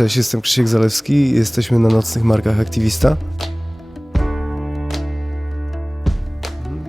Cześć, jestem Krzysiek Zalewski, jesteśmy na Nocnych Markach Aktywista.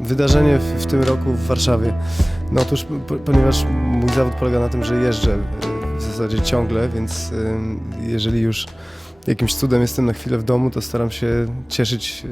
Wydarzenie w, w tym roku w Warszawie. No otóż, po, ponieważ mój zawód polega na tym, że jeżdżę y, w zasadzie ciągle, więc jeżeli już jakimś cudem jestem na chwilę w domu, to staram się cieszyć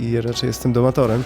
i, i raczej jestem domatorem.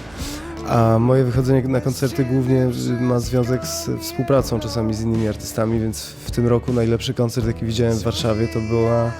A moje wychodzenie na koncerty głównie ma związek z współpracą czasami z innymi artystami, więc w tym roku najlepszy koncert, jaki widziałem w Warszawie, to była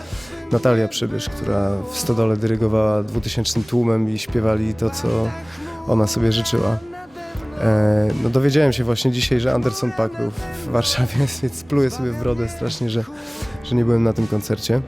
Natalia Przybysz, która w Stodole dyrygowała 2000 tłumem i śpiewali to, co ona sobie życzyła. E, no dowiedziałem się właśnie dzisiaj, że Anderson Paak był w Warszawie, więc pluję sobie w brodę strasznie, że, że nie byłem na tym koncercie.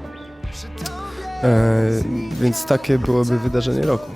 E, więc takie byłoby wydarzenie roku.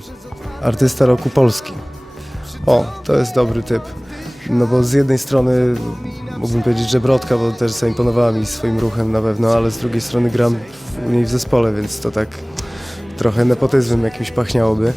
Artysta roku Polski. O, to jest dobry typ. No bo z jednej strony mógłbym powiedzieć, że Brodka, bo też zaimponowała mi swoim ruchem na pewno, ale z drugiej strony gram u niej w zespole, więc to tak trochę nepotyzmem jakimś pachniałoby.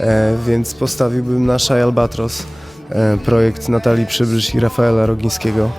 E, więc postawiłbym na Shy Albatros, e, projekt Natalii Przybysz i Rafaela Rogińskiego.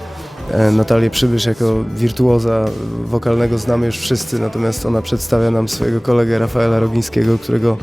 E, Natalię Przybysz jako wirtuoza wokalnego znamy już wszyscy, natomiast ona przedstawia nam swojego kolegę Rafaela Rogińskiego, którego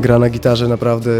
gra na gitarze naprawdę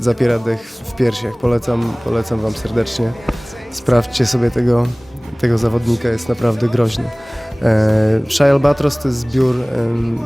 zapiera dech w piersiach. Polecam, polecam Wam serdecznie. Sprawdźcie sobie tego, tego zawodnika, jest naprawdę groźny. E, Shy Albatros to jest zbiór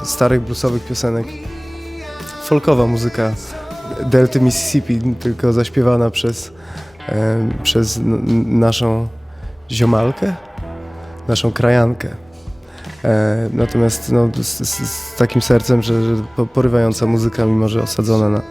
starych bluesowych piosenek. Folkowa muzyka Delty Mississippi, tylko zaśpiewana przez, przez naszą ziomalkę, naszą krajankę. E, natomiast no, z, z, takim sercem, że, że po- porywająca muzyka, mimo że osadzona na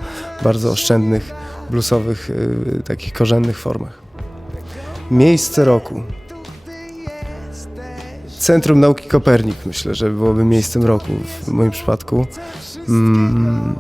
bardzo oszczędnych, bluesowych, y, takich korzennych formach. Miejsce roku. Centrum Nauki Kopernik myślę, że byłoby miejscem roku w moim przypadku. Mm,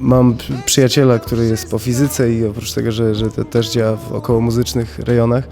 Mam przy- przyjaciela, który jest po fizyce i oprócz tego, że, że te, też działa w około muzycznych rejonach,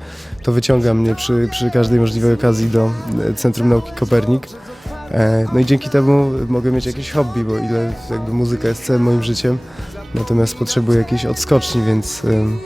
to wyciąga mnie przy, przy każdej możliwej okazji do e, Centrum Nauki Kopernik. E, No i dzięki temu mogę mieć jakieś hobby, bo ile jakby muzyka jest całym moim życiem, natomiast potrzebuję jakiejś odskoczni, więc, em,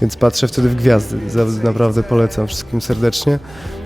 więc patrzę wtedy w gwiazdy. Naprawdę polecam wszystkim serdecznie.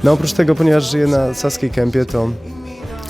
No oprócz tego, ponieważ żyję na Saskiej Kępie, to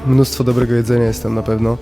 mnóstwo dobrego jedzenia jest tam na pewno.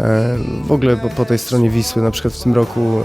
E, W ogóle po, po tej stronie Wisły, na przykład w tym roku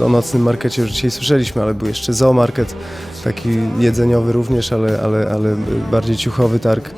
e, o nocnym markecie już dzisiaj słyszeliśmy, ale był jeszcze zoomarket, taki jedzeniowy również, ale, ale, ale bardziej ciuchowy targ,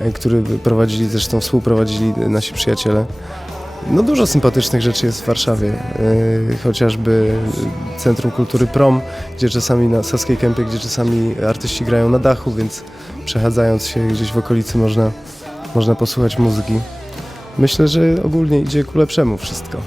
e, który prowadzili, zresztą współprowadzili nasi przyjaciele. No dużo sympatycznych rzeczy jest w Warszawie, chociażby Centrum Kultury Prom, gdzie czasami na Saskiej Kępie, gdzie czasami artyści grają na dachu, więc przechadzając się gdzieś w okolicy można, można posłuchać muzyki. Myślę, że ogólnie idzie ku lepszemu wszystko.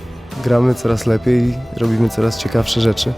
Gramy coraz lepiej, robimy coraz ciekawsze rzeczy.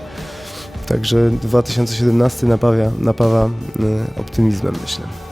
Także 2017 napawia, napawa y, optymizmem, myślę.